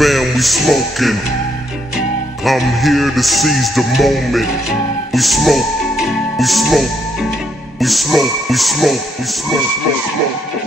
Fam, we smoking. I'm here to seize the moment. We smoke, we smoke, we smoke, we smoke, we smoke, smoke, smoke.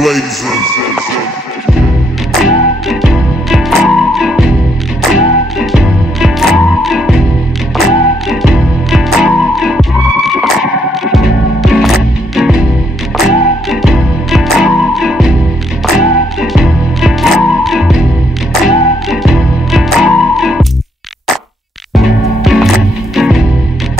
Blazing.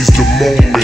Seize the moment.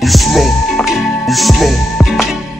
We smoke, we smoke,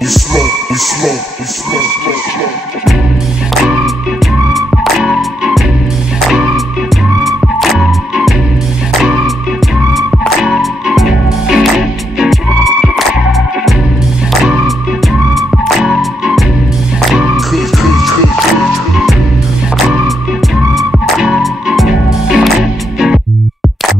we smoke, we smoke, we smoke, smoke, smoke.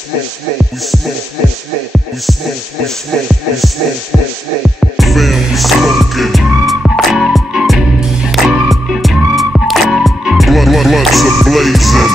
smoke, we smoke, smoke, we smoke, we smoke, we smoke, we smoke, smoking. Blazing.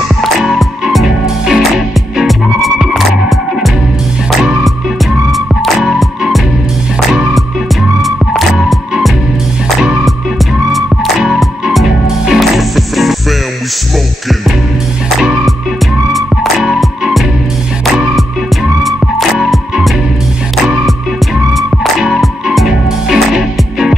We smoke.